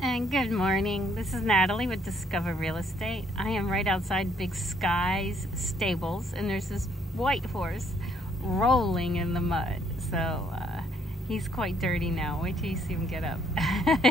And good morning. This is Natalie with Discover Real Estate. I am right outside Big Sky's Stables, and there's this white horse rolling in the mud. So uh, he's quite dirty now. Wait till you see him get up.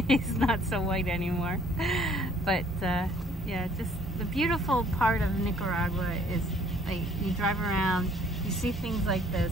he's not so white anymore. But uh, yeah, just the beautiful part of Nicaragua is like you drive around, you see things like this.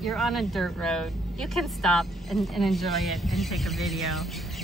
You're on a dirt road. You can stop and, and enjoy it and take a video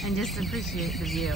and just appreciate the view.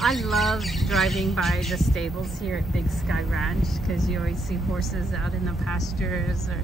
I love driving by the stables here at Big Sky Ranch because you always see horses out in the pastures or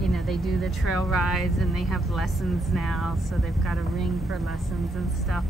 you know they do the trail rides and they have lessons now so they've got a ring for lessons and stuff.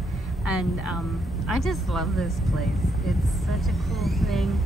And um, I just love this place. It's such a cool thing.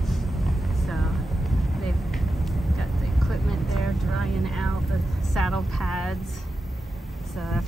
So they've got the equipment there drying out the saddle pads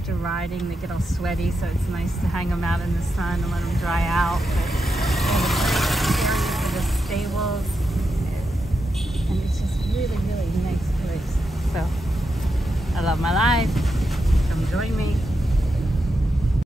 after riding, they get all sweaty, so it's nice to hang them out in the sun and let them dry out. But the stables, and it's just really, really nice place. So I love my life. Come join me.